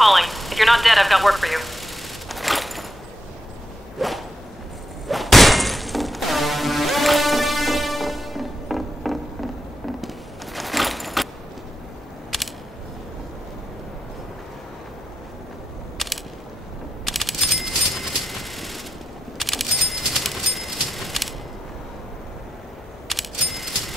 calling. If you're not dead, I've got work for you.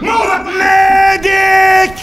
Move medic!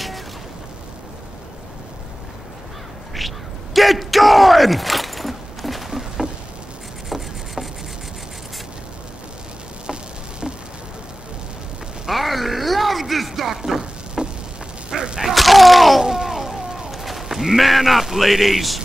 Get going! I love this doctor! Oh! Man up, ladies!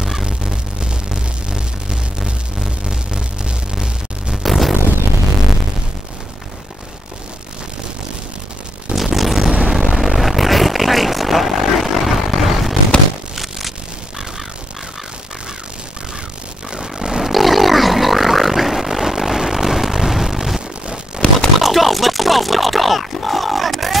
Let's go, let's go, let's go! Come on, man!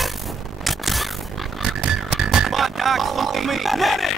Come on, Doc, follow me. Medic!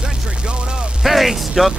Sentry going up. Thanks, Doc.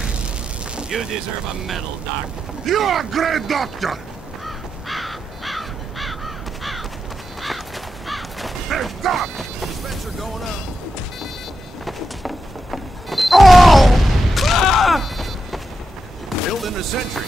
You deserve a medal, Doc. You're a great doctor! Hey, Doc! Dispenser going up. Building a sentry.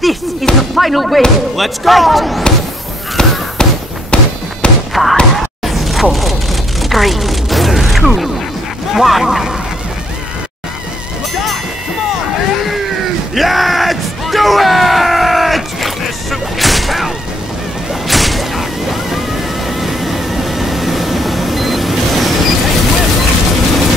This is the final wave. Let's go! Five, four, three, two, one. Doc, come on, man! Let's do it!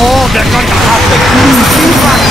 Oh, they're going to have to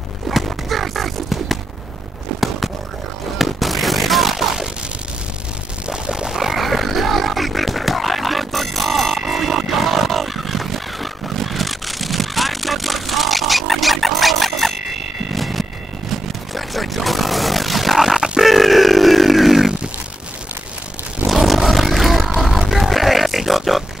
ちょち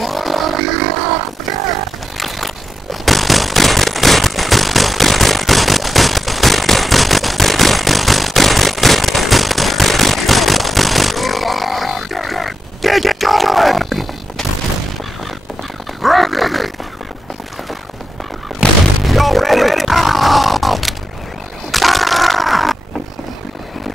Bana bir yardım edin.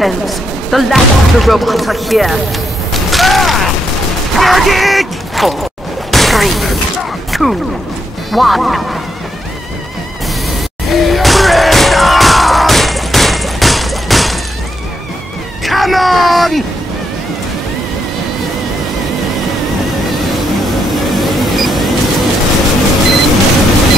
Prepare. The last of the robots are here. Medic! Four, three, two, one. Come on!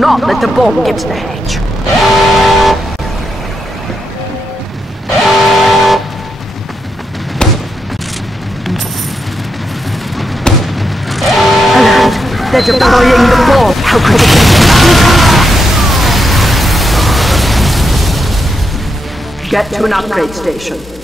Not let the bomb get to the hedge. Alert! They're deploying the bomb. How could it? Get to an upgrade station.